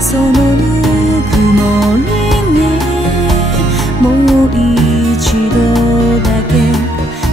そのぬくもりにもう一度だけ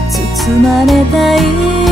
包まれたい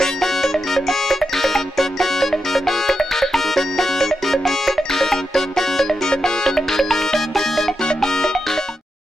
Bye.